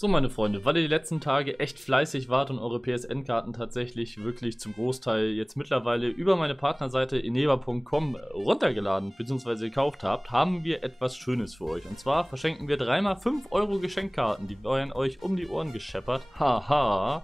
So meine Freunde, weil ihr die letzten Tage echt fleißig wart und eure PSN-Karten tatsächlich wirklich zum Großteil jetzt mittlerweile über meine Partnerseite ineva.com runtergeladen bzw. gekauft habt, haben wir etwas Schönes für euch. Und zwar verschenken wir dreimal 5 Euro Geschenkkarten, die werden euch um die Ohren gescheppert. Haha.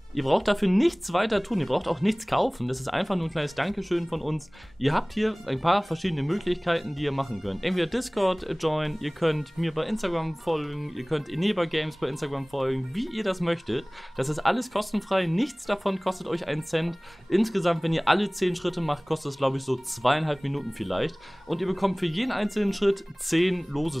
Ihr braucht dafür nichts weiter tun, ihr braucht auch nichts kaufen. Das ist einfach nur ein kleines Dankeschön von uns. Ihr habt hier ein paar verschiedene Möglichkeiten, die ihr machen könnt. Entweder Discord join, ihr könnt mir bei Instagram folgen, ihr könnt Eneba Games bei Instagram folgen, wie ihr das möchtet. Das ist alles kostenfrei, nichts davon kostet euch einen Cent. Insgesamt, wenn ihr alle 10 Schritte macht, kostet es glaube ich so zweieinhalb Minuten vielleicht. Und ihr bekommt für jeden einzelnen Schritt 10 Lose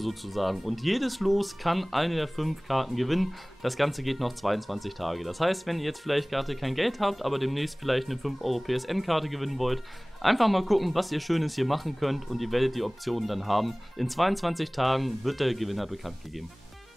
sozusagen. Und jedes Los kann eine der 5 Karten gewinnen. Das Ganze geht noch 22 Tage. Das heißt, wenn ihr jetzt vielleicht gerade kein Geld habt, aber demnächst vielleicht eine 5 Euro PSN-Karte gewinnen wollt, einfach mal gucken, was ihr Schönes hier machen könnt und ihr werdet die Optionen dann haben. In 22 Tagen wird der Gewinner bekannt gegeben.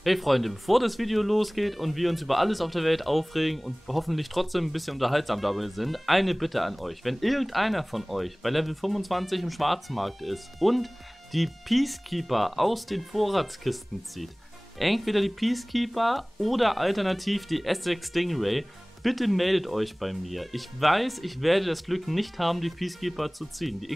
Hey Freunde, bevor das Video losgeht und wir uns über alles auf der Welt aufregen und hoffentlich trotzdem ein bisschen unterhaltsam dabei sind, eine Bitte an euch. Wenn irgendeiner von euch bei Level 25 im Schwarzmarkt ist und die Peacekeeper aus den Vorratskisten zieht, entweder die Peacekeeper oder alternativ die S6 Stingray, bitte meldet euch bei mir. Ich weiß, ich werde das Glück nicht haben, die Peacekeeper zu ziehen. Die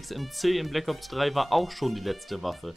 XMC in Black Ops 3 war auch schon die letzte Waffe.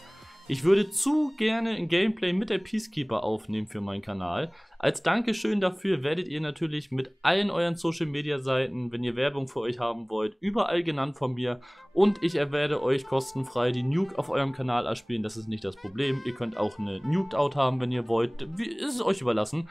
Ich würde zu gerne ein Gameplay mit der Peacekeeper aufnehmen für meinen Kanal. Als Dankeschön dafür werdet ihr natürlich mit allen euren Social Media Seiten, wenn ihr Werbung für euch haben wollt, überall genannt von mir. Und ich werde euch kostenfrei die Nuke auf eurem Kanal erspielen. Das ist nicht das Problem. Ihr könnt auch eine Nuked Out haben, wenn ihr wollt. Wie, ist es euch überlassen.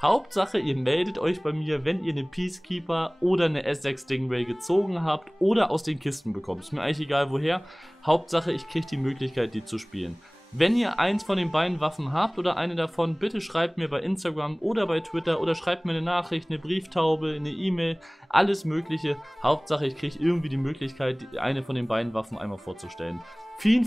Hauptsache, ihr meldet euch bei mir, wenn ihr eine Peacekeeper oder eine S6 Stingray gezogen habt oder aus den Kisten bekommt. Ist mir eigentlich egal woher. Hauptsache, ich kriege die Möglichkeit, die zu spielen. Wenn ihr eins von den beiden Waffen habt oder eine davon, bitte schreibt mir bei Instagram oder bei Twitter oder schreibt mir eine Nachricht, eine Brieftaube, eine E-Mail, alles mögliche. Hauptsache, ich kriege irgendwie die Möglichkeit, eine von den beiden Waffen einmal vorzustellen. Vielen,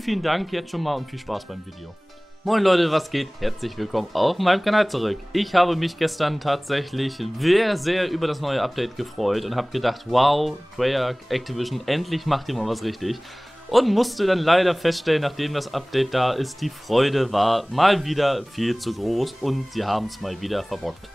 vielen Dank jetzt schon mal und viel Spaß beim Video. Moin Leute, was geht? Herzlich willkommen auf meinem Kanal zurück. Ich habe mich gestern tatsächlich sehr, sehr über das neue Update gefreut und habe gedacht, wow, Treyarch Activision, endlich macht ihr mal was richtig. Und musste dann leider feststellen, nachdem das Update da ist, die Freude war mal wieder viel zu groß und sie haben es mal wieder verbockt.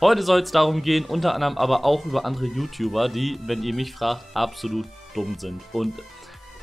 Heute soll es darum gehen, unter anderem aber auch über andere YouTuber, die, wenn ihr mich fragt, absolut dumm sind. Und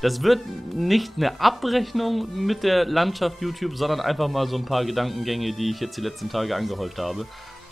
das wird nicht eine Abrechnung mit der Landschaft YouTube, sondern einfach mal so ein paar Gedankengänge, die ich jetzt die letzten Tage angehäuft habe.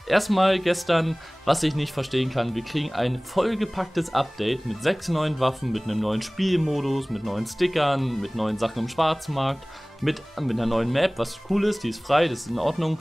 Erstmal gestern, was ich nicht verstehen kann, wir kriegen ein vollgepacktes Update mit sechs neuen Waffen, mit einem neuen Spielmodus, mit neuen Stickern, mit neuen Sachen im Schwarzmarkt, mit, mit einer neuen Map, was cool ist, die ist frei, das ist in Ordnung.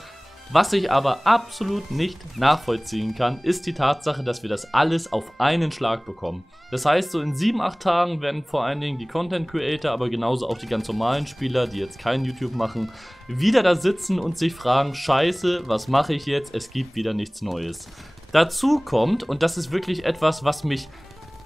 Was ich aber absolut nicht nachvollziehen kann, ist die Tatsache, dass wir das alles auf einen Schlag bekommen. Das heißt, so in 7-8 Tagen werden vor allen Dingen die Content Creator, aber genauso auch die ganz normalen Spieler, die jetzt kein YouTube machen, wieder da sitzen und sich fragen, scheiße, was mache ich jetzt? Es gibt wieder nichts Neues. Dazu kommt, und das ist wirklich etwas, was mich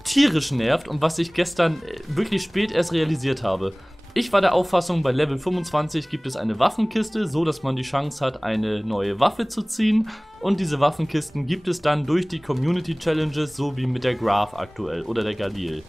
tierisch nervt und was ich gestern äh, wirklich spät erst realisiert habe. Ich war der Auffassung, bei Level 25 gibt es eine Waffenkiste, so dass man die Chance hat, eine neue Waffe zu ziehen. Und diese Waffenkisten gibt es dann durch die Community Challenges, so wie mit der Graph aktuell oder der Galil.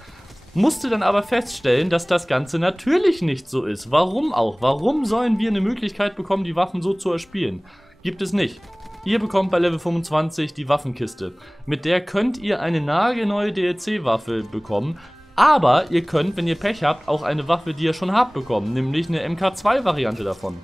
Musste dann aber feststellen, dass das Ganze natürlich nicht so ist. Warum auch? Warum sollen wir eine Möglichkeit bekommen, die Waffen so zu erspielen? Gibt es nicht. Ihr bekommt bei Level 25 die Waffenkiste. Mit der könnt ihr eine nagelneue DLC-Waffe bekommen, aber ihr könnt, wenn ihr Pech habt, auch eine Waffe, die ihr schon habt, bekommen, nämlich eine MK2-Variante davon.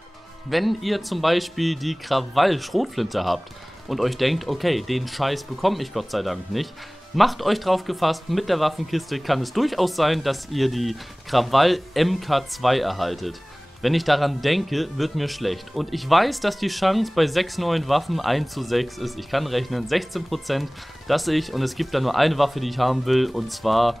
Wenn ihr zum Beispiel die Krawall-Schrotflinte habt und euch denkt, okay, den Scheiß bekomme ich Gott sei Dank nicht, macht euch drauf gefasst, mit der Waffenkiste kann es durchaus sein, dass ihr die Krawall MK2 erhaltet. Wenn ich daran denke, wird mir schlecht. Und ich weiß, dass die Chance bei 6 neuen Waffen 1 zu 6 ist. Ich kann rechnen, 16%, dass ich, und es gibt da nur eine Waffe, die ich haben will, und zwar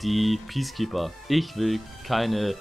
die Peacekeeper. Ich will keine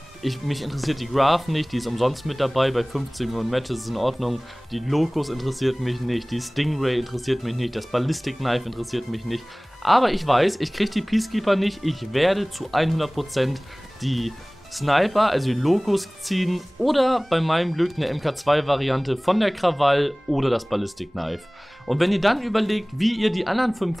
ich, mich interessiert die Graph nicht, die ist umsonst mit dabei, bei 15 Millionen Matches ist in Ordnung. Die Locus interessiert mich nicht, die Stingray interessiert mich nicht, das Ballistic Knife interessiert mich nicht. Aber ich weiß, ich kriege die Peacekeeper nicht, ich werde zu 100% die Sniper, also die Locus ziehen oder bei meinem Glück eine MK2-Variante von der Krawall oder das Ballistic Knife. Und wenn ihr dann überlegt, wie ihr die anderen 5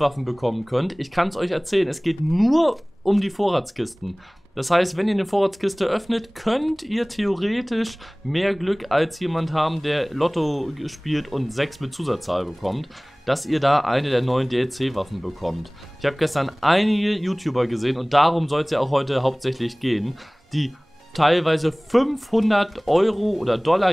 Waffen bekommen könnt, ich kann es euch erzählen, es geht nur um die Vorratskisten. Das heißt, wenn ihr eine Vorratskiste öffnet, könnt ihr theoretisch mehr Glück als jemand haben, der Lotto spielt und 6 mit Zusatzzahl bekommt, dass ihr da eine der neuen DLC-Waffen bekommt. Ich habe gestern einige YouTuber gesehen und darum soll es ja auch heute hauptsächlich gehen, die teilweise 500 Euro oder Dollar,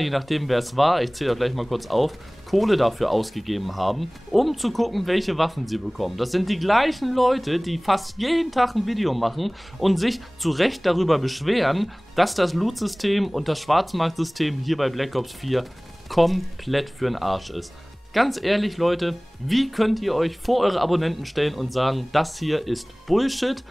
je nachdem wer es war, ich zähle gleich mal kurz auf, Kohle dafür ausgegeben haben, um zu gucken, welche Waffen sie bekommen. Das sind die gleichen Leute, die fast jeden Tag ein Video machen und sich zu Recht darüber beschweren, dass das Loot-System und das Schwarzmarktsystem hier bei Black Ops 4 komplett für den Arsch ist. Ganz ehrlich Leute, wie könnt ihr euch vor eure Abonnenten stellen und sagen, das hier ist Bullshit,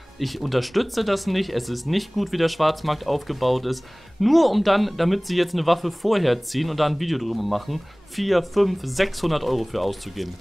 ich unterstütze das nicht, es ist nicht gut, wie der Schwarzmarkt aufgebaut ist, nur um dann, damit sie jetzt eine Waffe vorher ziehen und da ein Video drüber machen, 4, 5, 600 Euro für auszugeben.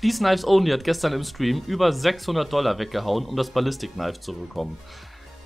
Die Knives Only hat gestern im Stream über 600 Dollar weggehauen, um das Ballistic Knife zu bekommen.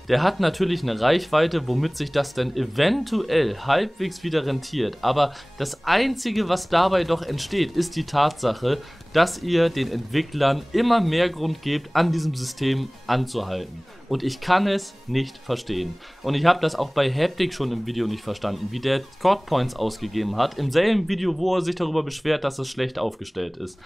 Der hat natürlich eine Reichweite, womit sich das dann eventuell halbwegs wieder rentiert. Aber das Einzige, was dabei doch entsteht, ist die Tatsache, dass ihr den Entwicklern immer mehr Grund gebt, an diesem System anzuhalten. Und ich kann es nicht verstehen. Und ich habe das auch bei Haptic schon im Video nicht verstanden, wie der Chord Points ausgegeben hat. Im selben Video, wo er sich darüber beschwert, dass es schlecht aufgestellt ist.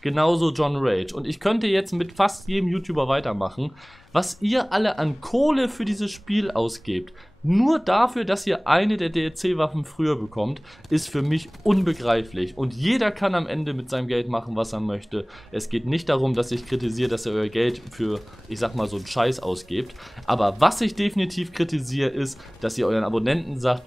Genauso John Rage. Und ich könnte jetzt mit fast jedem YouTuber weitermachen was ihr alle an Kohle für dieses Spiel ausgebt, nur dafür, dass ihr eine der DLC-Waffen früher bekommt, ist für mich unbegreiflich. Und jeder kann am Ende mit seinem Geld machen, was er möchte. Es geht nicht darum, dass ich kritisiere, dass ihr euer Geld für, ich sag mal, so einen Scheiß ausgebt. Aber was ich definitiv kritisiere, ist, dass ihr euren Abonnenten sagt,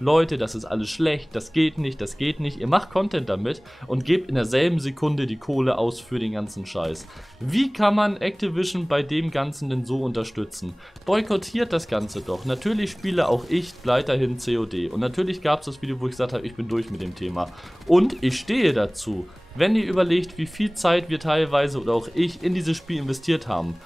Leute, das ist alles schlecht, das geht nicht, das geht nicht. Ihr macht Content damit und gebt in derselben Sekunde die Kohle aus für den ganzen Scheiß. Wie kann man Activision bei dem Ganzen denn so unterstützen? Boykottiert das Ganze doch. Natürlich spiele auch ich weiterhin COD. Und natürlich gab es das Video, wo ich gesagt habe, ich bin durch mit dem Thema. Und ich stehe dazu. Wenn ihr überlegt, wie viel Zeit wir teilweise oder auch ich in dieses Spiel investiert haben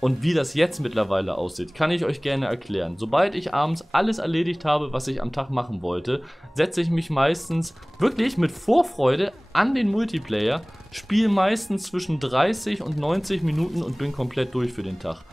und wie das jetzt mittlerweile aussieht, kann ich euch gerne erklären. Sobald ich abends alles erledigt habe, was ich am Tag machen wollte, setze ich mich meistens wirklich mit Vorfreude an den Multiplayer, spiele meistens zwischen 30 und 90 Minuten und bin komplett durch für den Tag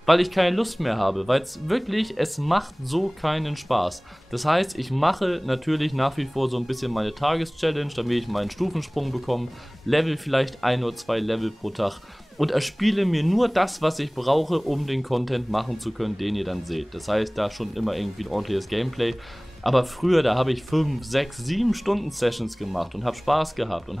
weil ich keine Lust mehr habe, weil es wirklich, es macht so keinen Spaß. Das heißt, ich mache natürlich nach wie vor so ein bisschen meine Tageschallenge, damit ich meinen Stufensprung bekomme, level vielleicht ein oder zwei Level pro Tag und erspiele mir nur das, was ich brauche, um den Content machen zu können, den ihr dann seht. Das heißt, da schon immer irgendwie ein ordentliches Gameplay. Aber früher, da habe ich 5, 6, 7 Stunden Sessions gemacht und habe Spaß gehabt und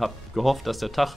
habe gehofft, dass der Tag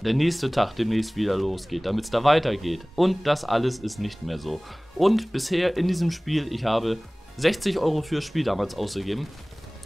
der nächste Tag demnächst wieder losgeht, damit es da weitergeht. Und das alles ist nicht mehr so. Und bisher in diesem Spiel, ich habe 60 Euro fürs Spiel damals ausgegeben.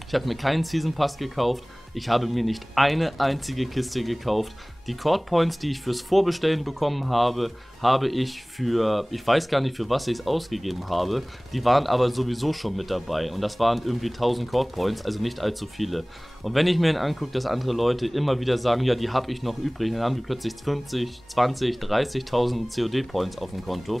Ich habe mir keinen Season Pass gekauft. Ich habe mir nicht eine einzige Kiste gekauft. Die Cord Points, die ich fürs Vorbestellen bekommen habe, habe ich für, ich weiß gar nicht für was ich es ausgegeben habe, die waren aber sowieso schon mit dabei und das waren irgendwie 1000 Cord Points, also nicht allzu viele. Und wenn ich mir dann angucke, dass andere Leute immer wieder sagen, ja die habe ich noch übrig, dann haben die plötzlich 50, 20, 30.000 COD Points auf dem Konto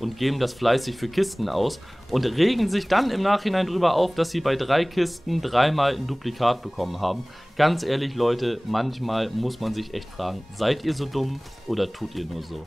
und geben das fleißig für Kisten aus und regen sich dann im Nachhinein darüber auf, dass sie bei drei Kisten dreimal ein Duplikat bekommen haben. Ganz ehrlich Leute, manchmal muss man sich echt fragen, seid ihr so dumm oder tut ihr nur so?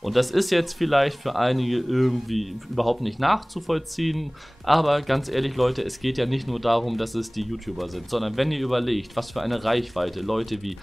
Und das ist jetzt vielleicht für einige irgendwie überhaupt nicht nachzuvollziehen, aber ganz ehrlich Leute, es geht ja nicht nur darum, dass es die YouTuber sind, sondern wenn ihr überlegt, was für eine Reichweite Leute wie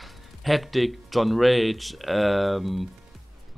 Haptic, John Rage, ähm,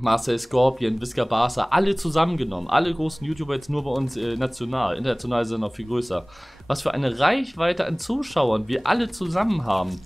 Marcel Scorpion, Visca Barca, alle zusammengenommen, alle großen YouTuber jetzt nur bei uns äh, national, international sind noch viel größer. Was für eine Reichweite an Zuschauern wir alle zusammen haben.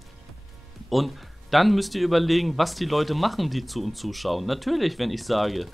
Und dann müsst ihr überlegen, was die Leute machen, die zu uns zuschauen. Natürlich, wenn ich sage,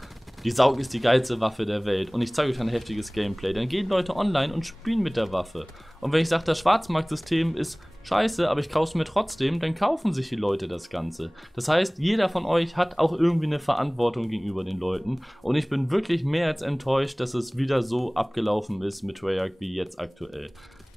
die Saug ist die geilste Waffe der Welt und ich zeige euch ein heftiges Gameplay, dann gehen Leute online und spielen mit der Waffe. Und wenn ich sage, das Schwarzmarktsystem ist scheiße, aber ich kaufe es mir trotzdem, dann kaufen sich die Leute das Ganze. Das heißt, jeder von euch hat auch irgendwie eine Verantwortung gegenüber den Leuten und ich bin wirklich mehr als enttäuscht, dass es wieder so abgelaufen ist mit Treyarch wie jetzt aktuell.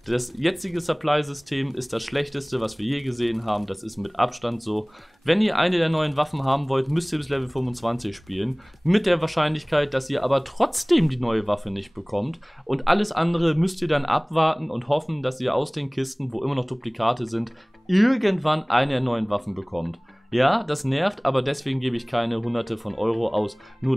Das jetzige Supply-System ist das schlechteste, was wir je gesehen haben. Das ist mit Abstand so. Wenn ihr eine der neuen Waffen haben wollt, müsst ihr bis Level 25 spielen. Mit der Wahrscheinlichkeit, dass ihr aber trotzdem die neue Waffe nicht bekommt. Und alles andere müsst ihr dann abwarten und hoffen, dass ihr aus den Kisten, wo immer noch Duplikate sind, irgendwann eine der neuen Waffen bekommt. Ja, das nervt, aber deswegen gebe ich keine hunderte von Euro aus, nur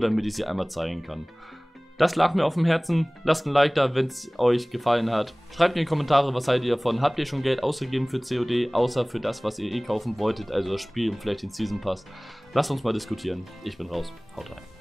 damit ich sie einmal zeigen kann. Das lag mir auf dem Herzen. Lasst ein Like da, wenn es euch gefallen hat. Schreibt mir in die Kommentare, was haltet ihr davon. Habt ihr schon Geld ausgegeben für COD, außer für das, was ihr eh kaufen wolltet, also das Spiel und vielleicht den Season Pass? Lasst uns mal diskutieren. Ich bin raus. Haut rein.